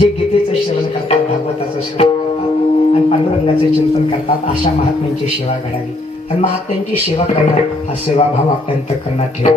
जे गीतेचं श्रवण करतात भागवताचं श्रवण करतात आणि पांडुरंगाचं चिंतन करतात अशा महात्म्यांची सेवा घडावी आणि महात्म्यांची सेवा करणं हा सेवाभाव आपल्या अंतकरणात ठेवा.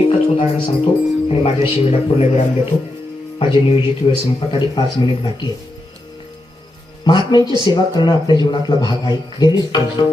एकच उदाहरण सांगतो आणि माझ्या शिवेला पूर्णविराम देतो. माझी नियोजित वेळ संपत आली पाच मिनिट बाकी आहे महात्म्यांची सेवा करणं आपल्या जीवनातला भाग आहे केलीच पाहिजे.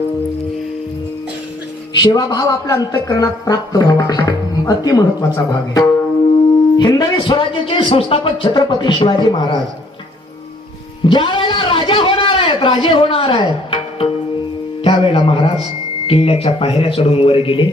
सेवाभाव आपल्या अंतकरणात प्राप्त व्हावा हा अति महत्त्वाचा भाग आहे. हिंदवी स्वराज्याचे संस्थापक छत्रपती शिवाजी महाराज. ज्या वेळेला राजा होणार आहेत राजे होणार आहेत त्यावेळेला महाराज किल्ल्याच्या पायऱ्या चढून वर गेले.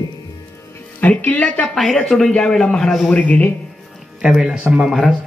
आणि किल्ल्याच्या पायऱ्या चढून ज्या वेळेला महाराज वर गेले त्यावेळेला संभा महाराज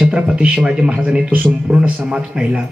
छत्रपती शिवाजी महाराजांनी तो संपूर्ण समाज पाहिला.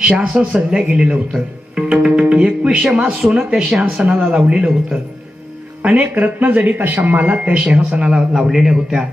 शासन सजल्या गेलेलं होतं. एकवीसशे मास सोनं त्या शहासनाला लावलेलं होतं. अनेक रत्नजडीत अशा माला त्या सिंहासनाला लावलेल्या होत्या.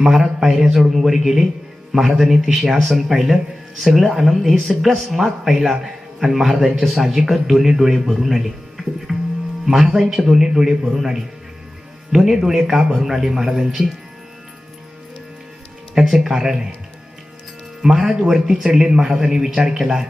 महाराज पायऱ्या चढून वर गेले. महाराजांनी ते सिंहासन पाहिलं. सगळं आनंद हे सगळं समाज पाहिला आणि महाराजांचे साहजिकच दोन्ही डोळे भरून आले. महाराजांचे दोन्ही डोळे भरून आले. दोन्ही डोळे का भरून आले महाराजांची? त्याचे कारण आहे. महाराज वरती चढले महाराजांनी विचार केला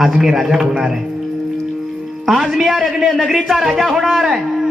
आज मी राजा होणार आहे. आज मी या रगणे नगरीचा राजा होणार आहे.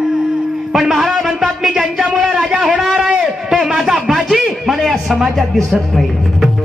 पण महाराज म्हणतात मी ज्यांच्यामुळे राजा होणार आहे तो माझा बाजी. मला या समाजात दिसत नाही.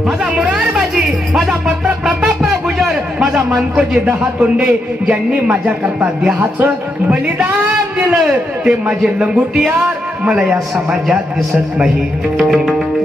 माझा मुरार बाजी माझा पत्र प्रतापराव गुजर माझा मानकोजी दहा तोंडे ज्यांनी माझ्या करता देहाचं बलिदान दिलं ते माझे लंगुटियार मला या समाजात दिसत नाही.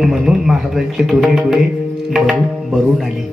म्हणून महाराजांचे दोन्ही डोळे भरून भरून आले.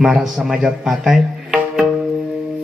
महाराज समाजात पाहतायत.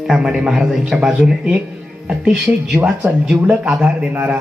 त्यामध्ये महाराजांच्या बाजूने एक अतिशय जीवाचा जिवलक आधार देणारा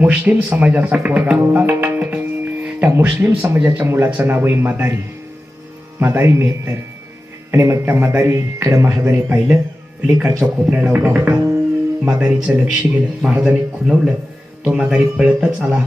मुस्लिम समाजाचा पोरगा होता. त्या मुस्लिम समाजाच्या मुलाचं नाव आहे मदारी. मदारी मेहतर. आणि मग त्या मदारीकडे महाराजांनी पाहिलं. पलीकडच्या कोपऱ्याला उभा होता. मदारीचं लक्ष गेलं. महाराजांनी खुनवलं तो मदारी पळतच आला.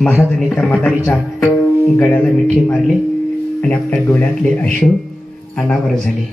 महाराजांनी त्या मदारीच्या गळ्याला मिठी मारली आणि आपल्या डोळ्यातले अश्रू अनावर झाले.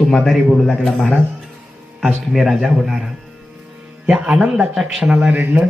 तो मदारी बोलू लागला महाराज आज तुम्ही राजा होणार आहात. या आनंदाच्या क्षणाला रडणं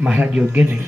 महाराज योग्य नाही.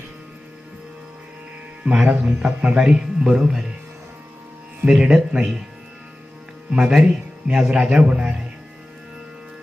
महाराज म्हणतात मदारी बरोबर आहे. मी रडत नाही. मदारी मी आज राजा होणार आहे.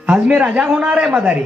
आज मी राजा होणार आहे मदारी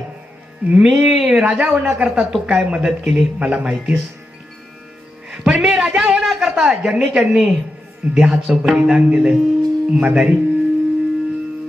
मी राजा होण्याकरता तू काय मदत केली मला माहितीस? पण मी राजा होण्याकरता ज्यांनी ज्यांनी देहाचं बलिदान दिलं मदारी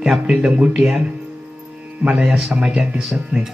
ते आपली लंगुटी आहे मला या समाजात दिसत नाही.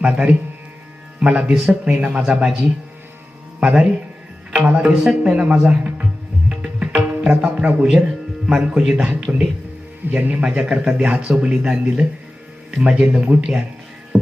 मादारी मला दिसत नाही ना माझा बाजी. मादारी मला दिसत नाही ना माझा प्रतापराव गुजर मानकोजी दहातोंडे. ज्यांनी माझ्याकरता देहाचं बलिदान दिलं. ते माझे लंगुटे आहे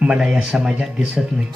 मला या समाजात दिसत नाही.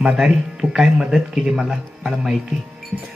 मादारी तू काय मदत केली मला? मला माहिती.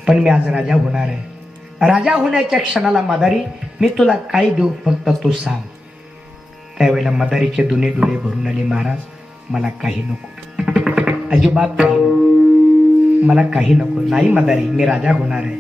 पण मी आज राजा होणार आहे. राजा होण्याच्या क्षणाला मादारी मी तुला काय देऊ? फक्त तू सांग. त्यावेळेला मदारीचे दुने डोळे भरून आले महाराज मला काही नको. अजिबात काही नको मला काही नको. नाही मदारी मी राजा होणार आहे.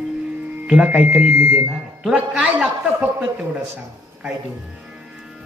तुला काहीतरी मी देणार आहे. तुला काय लागतं फक्त तेवढं सांग. काय देऊ?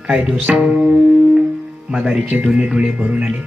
काय देऊ सांग? मदारीचे दोन्ही डोळे भरून आले.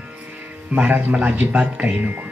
महाराज मला अजिबात काही नको.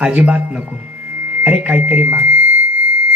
अजिबात नको. अरे काहीतरी माग.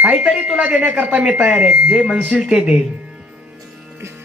काहीतरी तुला देण्याकरता मी तयार आहे. जे म्हणशील ते देईल.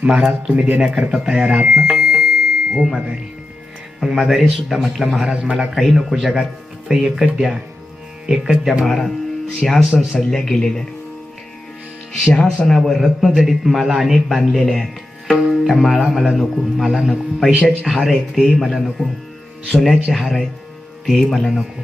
महाराज तुम्ही देण्याकरता तयार आहात ना? हो मादारी. मग मादारी सुद्धा म्हटलं महाराज मला काही नको जगात तर एकच द्या. एकच द्या महाराज. सिंहासन सल्ल्या गेलेल्या आहे सिंहासनावर रत्नजडीत माला अनेक बांधलेल्या आहेत. त्या माळा मला नको मला नको. पैशाचे हार आहेत तेही मला नको. सोन्याचे हार आहेत तेही मला नको.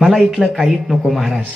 मला इथलं काहीच नको महाराज.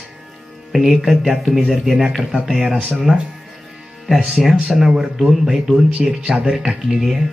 पण एकच द्या तुम्ही जर देण्याकरता तयार असाल ना त्या सिंहासनावर दोन बाय दोनची एक चादर टाकलेली आहे.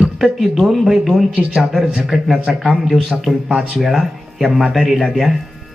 फक्त ती दोन बाय दोनची चादर झकटण्याचं काम दिवसातून पाच वेळा या मादारीला द्या.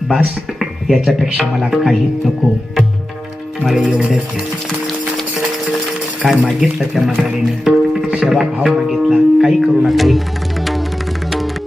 बास याच्यापेक्षा मला काहीच नको. मला एवढंच द्या. काय मागितलं त्या मादारीनं? सेवा भाव मागितला. काही करू नका.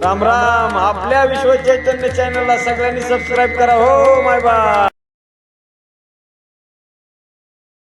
राम राम. आपल्या विश्वचैतन्य चॅनलला सगळ्यांनी सबस्क्राईब करा. हो माय बा